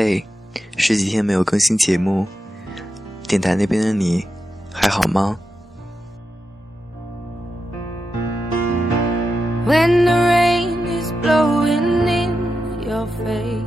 嘿，十几天没有更新节目，电台那边的你还好吗？When the rain is blowing in your face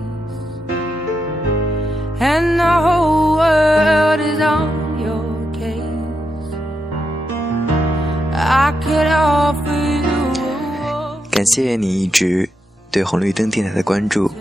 and the whole world is on your case, I could offer you 感谢你一直对红绿灯电台的关注。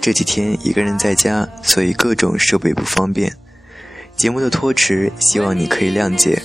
这几天一个人在家，所以各种设备不方便，节目的拖迟，希望你可以谅解。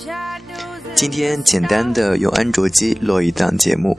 今天简单的用安卓机录一档节目，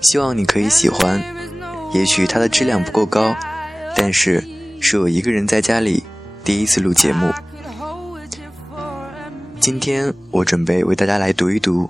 希望你可以喜欢。也许它的质量不够高，但是是我一个人在家里第一次录节目。今天我准备为大家来读一读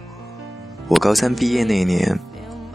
我高三毕业那年，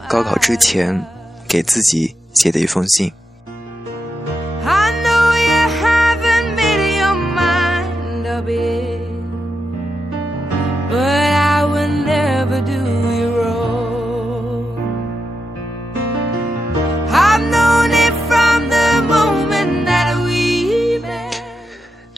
高考之前给自己写的一封信。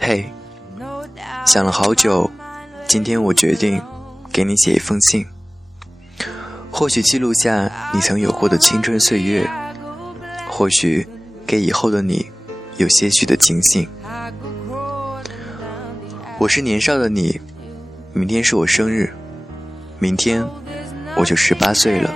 嘿，想了好久，今天我决定给你写一封信，或许记录下你曾有过的青春岁月，或许给以后的你有些许的警醒。我是年少的你，明天是我生日，明天我就十八岁了。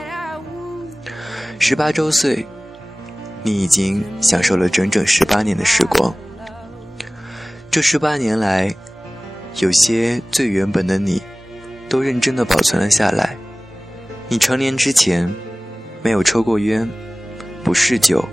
十八周岁，你已经享受了整整十八年的时光。这十八年来，有些最原本的你，都认真的保存了下来。你成年之前，没有抽过烟，不嗜酒，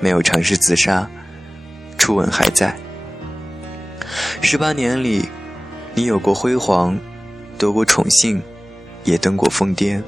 没有尝试自杀，初吻还在。十八年里，你有过辉煌，得过宠幸，也登过疯癫。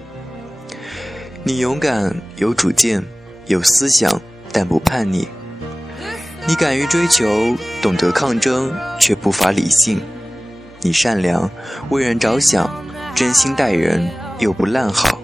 你勇敢，有主见，有思想，但不叛逆。你敢于追求，懂得抗争，却不乏理性。你善良，为人着想，真心待人，又不烂好。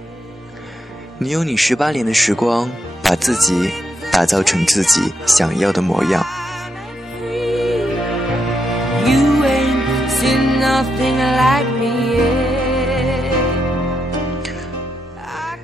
你用你十八年的时光，把自己打造成自己想要的模样。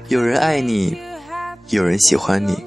有人爱你，有人喜欢你，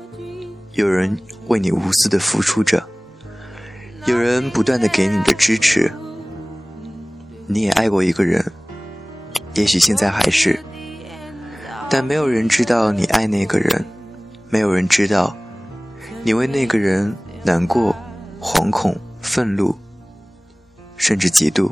有人为你无私的付出着，有人不断的给你的支持。你也爱过一个人，也许现在还是，但没有人知道你爱那个人，没有人知道你为那个人难过、惶恐、愤怒，甚至嫉妒。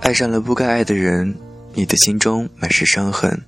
爱上了不该爱的人，你的心中满是伤痕；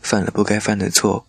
犯了不该犯的错，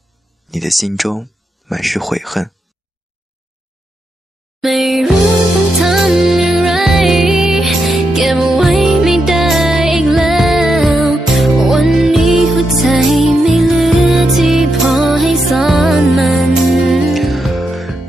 你的心中满是悔恨。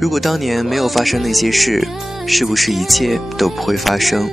如果当年没有发生那些事，是不是一切都不会发生？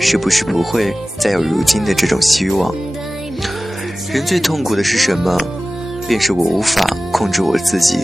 是不是不会再有如今的这种希望？人最痛苦的是什么？便是我无法控制我自己。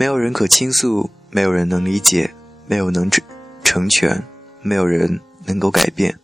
没有人可倾诉，没有人能理解，没有能成成全，没有人能够改变。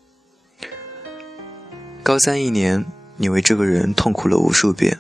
高三一年，你为这个人痛苦了无数遍，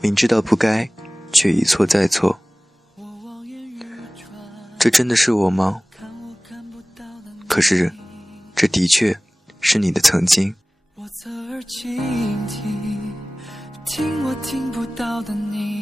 明知道不该，却一错再错。这真的是我吗？可是，这的确是你的曾经。我侧耳倾听，听我听不到的你，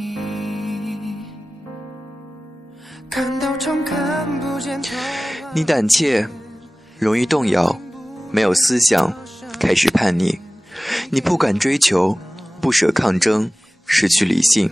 你胆怯，容易动摇，没有思想，开始叛逆。你不敢追求，不舍抗争，失去理性。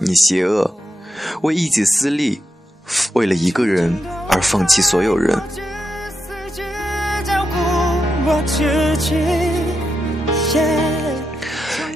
你邪恶，为一己私利，为了一个人而放弃所有人。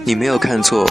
你没有看错，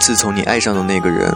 自从你爱上了那个人，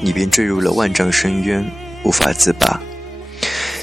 你便坠入了万丈深渊，无法自拔。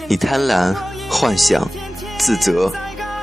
你贪婪、幻想、自责、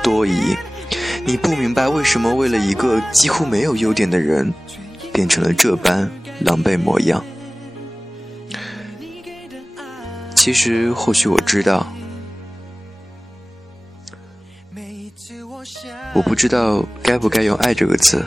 多疑，你不明白为什么为了一个几乎没有优点的人，变成了这般狼狈模样。其实或许我知道，我不知道该不该用“爱”这个词，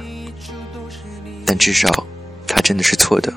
但至少，它真的是错的。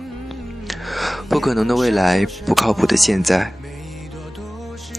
不可能的未来，不靠谱的现在。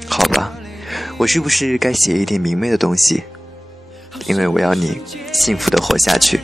好吧，我是不是该写一点明媚的东西？因为我要你幸福的活下去。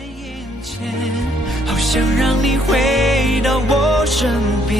好想让你回到我身边，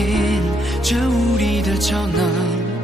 这无力的超能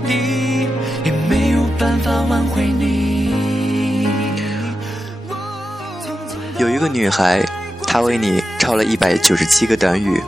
力也没有办法挽回你。有一个女孩，她为你抄了一百九十七个短语，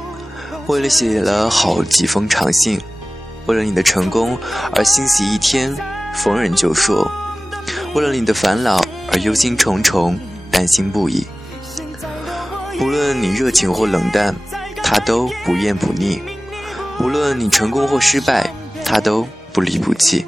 为了写了好几封长信，为了你的成功而欣喜一天，逢人就说，为了你的烦恼而忧心忡忡，担心不已。无论你热情或冷淡，他都不厌不腻；无论你成功或失败，他都不离不弃。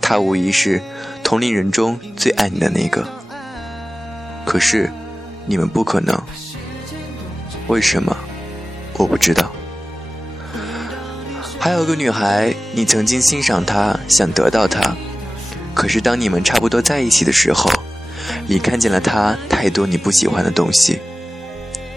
他无疑是同龄人中最爱你的那个。可是，你们不可能。为什么？我不知道。还有个女孩，你曾经欣赏她，想得到她，可是当你们差不多在一起的时候，你看见了她太多你不喜欢的东西。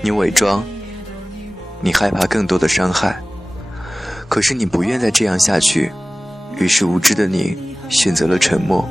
你伪装，你害怕更多的伤害，可是你不愿再这样下去，于是无知的你选择了沉默，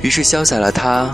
于是潇洒了她。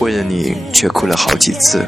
为了你，却哭了好几次。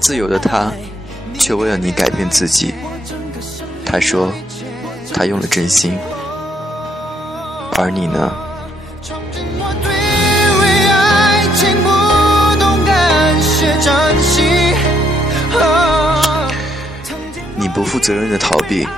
自由的他，却为了你改变自己。他说，他用了真心。而你呢？你不负责任的逃避。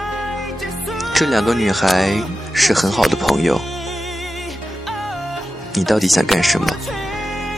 这两个女孩是很好的朋友。你到底想干什么？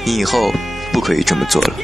你以后不可以这么做了。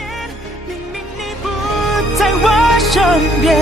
身边，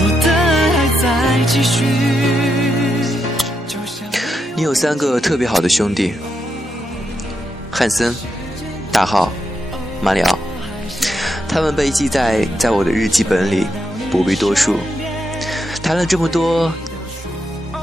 我的爱在继续。你有三个特别好的兄弟：汉森、大号、马里奥。他们被记在在我的日记本里，不必多述。谈了这么多，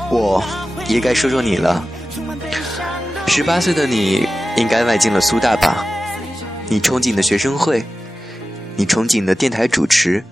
我也该说说你了。十八岁的你。应该迈进了苏大吧？你憧憬的学生会，你憧憬的电台主持，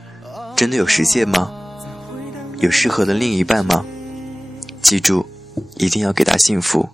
真的有实现吗？有适合的另一半吗？记住，一定要给他幸福。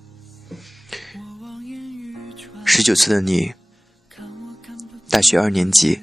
十九岁的你，大学二年级，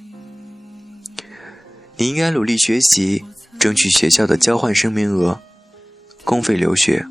你应该努力学习，争取学校的交换生名额，公费留学。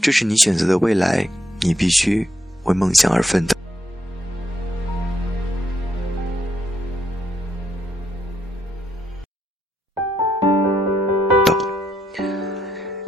这是你选择的未来，你必须。为梦想而奋斗。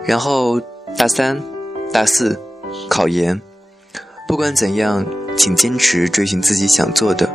然后大三、大四考研，不管怎样，请坚持追寻自己想做的，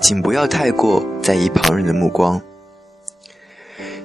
请不要太过在意旁人的目光，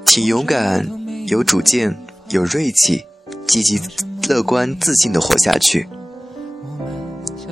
请勇敢、有主见、有锐气、积极、乐观、自信的活下去。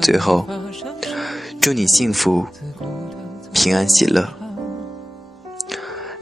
最后，祝你幸福、平安、喜乐。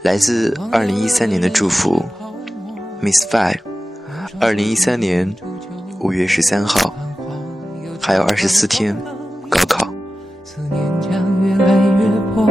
来自二零一三年的祝福，Miss Five。二零一三年五月十三号，还有二十四天，高考。思念将越来越薄，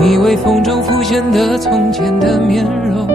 你微风中浮现的从前的面容，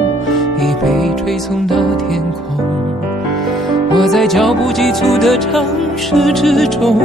已被吹送到天空。我在脚步急促的城市之中，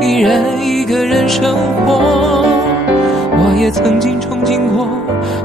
依然一个人生活。我也曾经憧憬过，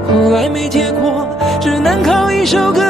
后来没结果，只能靠一首歌，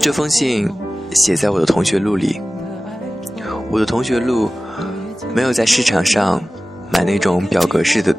这封信写在我的同学录里。我的同学录没有在市场上买那种表格式的，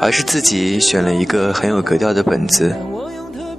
而是自己选了一个很有格调的本子。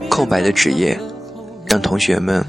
空白的纸页，让同学们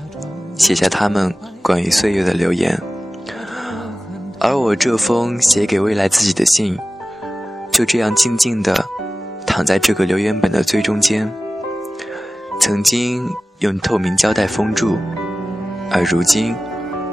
写下他们关于岁月的留言。而我这封写给未来自己的信，就这样静静的躺在这个留言本的最中间。曾经用透明胶带封住，而如今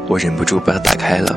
我忍不住把它打开了。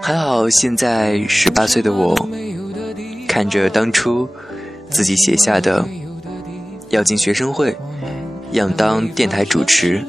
还好，现在十八岁的我，看着当初自己写下的。要进学生会，要当电台主持，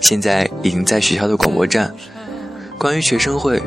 现在已经在学校的广播站。关于学生会，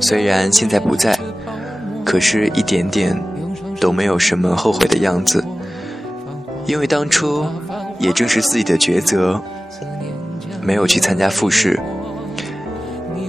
虽然现在不在，可是一点点都没有什么后悔的样子，因为当初也正是自己的抉择，没有去参加复试。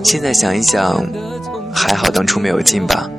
现在想一想，还好当初没有进吧。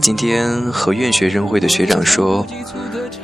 今天和院学生会的学长说，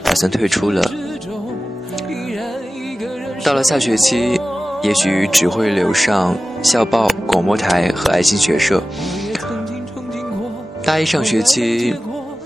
打算退出了。到了下学期，也许只会留上校报、广播台和爱心学社。大一上学期，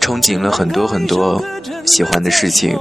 憧憬了很多很多喜欢的事情，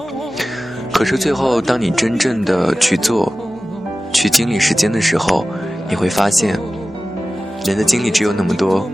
可是最后，当你真正的去做、去经历时间的时候，你会发现，人的精力只有那么多。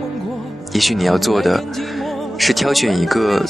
也许你要做的。是挑选一个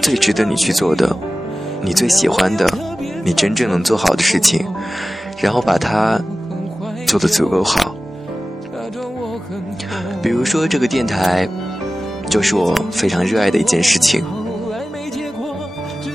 最值得你去做的、你最喜欢的、你真正能做好的事情，然后把它做得足够好。比如说，这个电台就是我非常热爱的一件事情。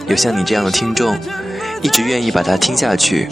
有像你这样的听众，一直愿意把它听下去，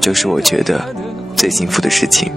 就是我觉得最幸福的事情。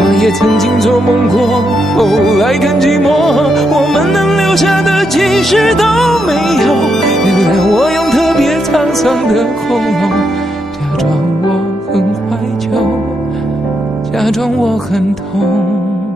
我也曾经做梦过，后来更寂寞。我们能留下的其实都没有。原来我用特别沧桑的喉咙，假装，假装我很痛。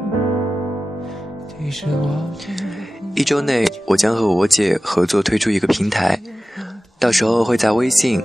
一周内，我将和我姐合作推出一个平台，到时候会在微信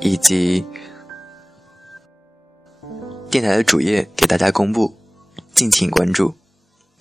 以及。电台的主页给大家公布，敬请关注。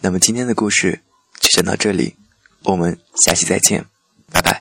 那么今天的故事就讲到这里，我们下期再见，拜拜。